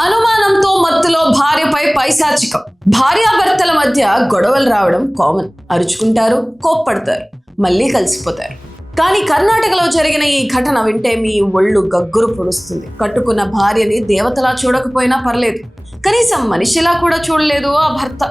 అనుమానంతో మత్తులో భార్యపై పైశాచికం. భార్యాభర్తల మధ్య గొడవలు రావడం కామన్ అరుచుకుంటారు కోప్పడతారు మళ్ళీ కలిసిపోతారు. కానీ కర్ణాటకలో జరిగిన ఈ ఘటన వింటే మీ ఒళ్ళు గగ్గురు పొడుస్తుంది. కట్టుకున్న భార్యని దేవతలా చూడకపోయినా పర్లేదు. కనీసం మనిషిలా కూడా చూడలేదు ఆ భర్త.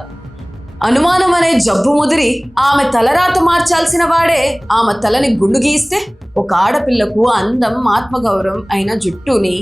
అనుమానం అనే జబ్బు ముదిరి ఆమె తలరాత మార్చాల్సిన వాడే ఆమె తలని గుండు గీస్తే ఒక ఆడపిల్లకు అందం ఆత్మగౌరవం అయిన జుట్టుని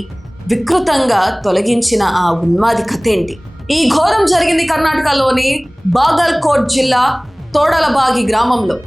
వికృతంగా తొలగించిన ఆ ఉన్మాది కథ ఏంటి? ఈ ఘోరం జరిగింది కర్ణాటకలోని బాగల్కోట్ జిల్లా తోడలబాగి గ్రామంలో.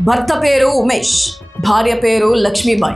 భర్త పేరు ఉమేష్ భార్య పేరు లక్ష్మీబాయి.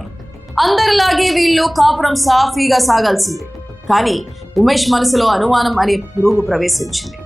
అందరిలాగే వీళ్ళు కాపురం సాఫీగా సాగాల్సింది. కానీ ఉమేష్ మనసులో అనుమానం అనే పురుగు ప్రవేశించింది.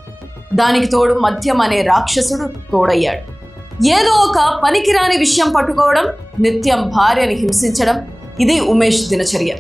దానికి తోడు మద్యం అనే రాక్షసుడు తోడయ్యాడు. ఏదో ఒక పనికిరాని విషయం పట్టుకోవడం నిత్యం భార్యని హింసించడం ఇది ఉమేష్ దినచర్య.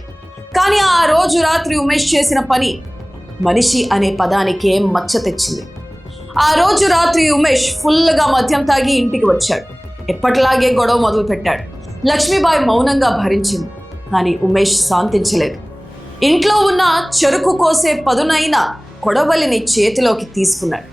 కానీ ఆ రోజు రాత్రి ఉమేష్ చేసిన పని మనిషి అనే పదానికే మచ్చ తెచ్చింది. ఆ రోజు రాత్రి ఉమేష్ ఫుల్గా మద్యం తాగి ఇంటికి వచ్చాడు. ఎప్పటిలాగే గొడవ మొదలు పెట్టాడు లక్ష్మీబాయి మౌనంగా భరించింది. కానీ ఉమేష్ శాంతించలేదు. ఇంట్లో ఉన్న చెరుకు కోసే పదునైన కొడవలిని చేతిలోకి తీసుకున్నాడు.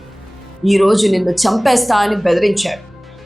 ఈరోజు నిన్ను చంపేస్తా అని బెదిరించాడు.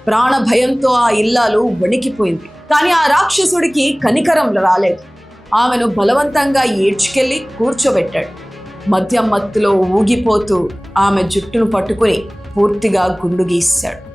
ప్రాణ భయంతో ఆ ఇల్లాలు వణికిపోయింది. కానీ ఆ రాక్షసుడికి కనికరం రాలేదు. ఆమెను బలవంతంగా ఈడ్చుకెళ్ళి కూర్చోబెట్టాడు. మద్యం మత్తులో ఊగిపోతూ ఆమె జుట్టును పట్టుకుని పూర్తిగా గుండు గీశాడు.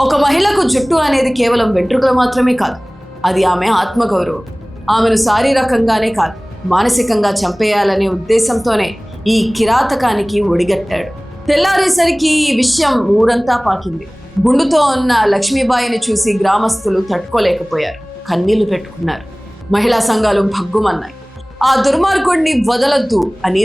ఒక మహిళకు జుట్టు అనేది కేవలం వెంట్రుకలు మాత్రమే కాదు అది ఆమె ఆత్మగౌరవం. ఆమెను శారీరకంగానే కాదు మానసికంగా చంపేయాలనే ఉద్దేశంతోనే ఈ కిరాతకానికి ఒడిగట్టాడు. తెల్లారేసరికి ఈ విషయం ఊరంతా పాకింది. గుండుతో ఉన్న లక్ష్మీబాయిని చూసి గ్రామస్తులు తట్టుకోలేకపోయారు. కన్నీళ్ళు పెట్టుకున్నారు. మహిళా సంఘాలు భగ్గుమన్నాయి. ఆ దుర్మార్గుడిని వదలొద్దు అని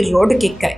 రోడ్డుకెక్కాయి.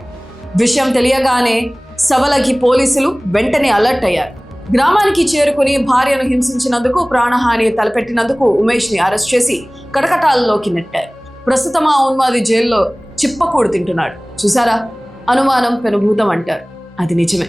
విషయం తెలియగానే సవలకి పోలీసులు వెంటనే అలర్ట్ అయ్యారు. గ్రామానికి చేరుకుని భార్యను హింసించినందుకు ప్రాణహాని తలపెట్టినందుకు ఉమేష్ని అరెస్ట్ చేసి కటకటాల్లోకి నెట్టారు. ప్రస్తుతం ఆ ఉన్మాది జైల్లో చిప్పకూడు తింటున్నాడు. చూసారా అనుమానం పెనుభూతం అంటారు. అది నిజమే.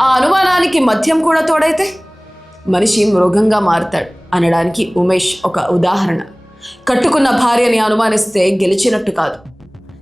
ఆ అనుమానానికి మద్యం కూడా తోడైతే? మనిషి మృగంగా మారుతాడు అనడానికి ఉమేష్ ఒక ఉదాహరణ. కట్టుకున్న భార్యని అనుమానిస్తే గెలిచినట్టు కాదు.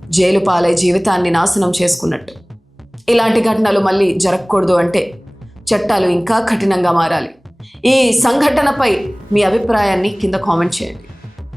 జైలు పాలై జీవితాన్ని నాశనం చేసుకున్నట్టు. ఇలాంటి ఘటనలు మళ్ళీ జరగకూడదు అంటే చట్టాలు ఇంకా కఠినంగా మారాలి. ఈ సంఘటనపై మీ అభిప్రాయాన్ని కింద కామెంట్ చేయండి.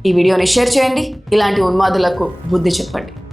ఈ వీడియోని షేర్ చేయండి. ఇలాంటి ఉన్మాదులకు బుద్ధి చెప్పండి.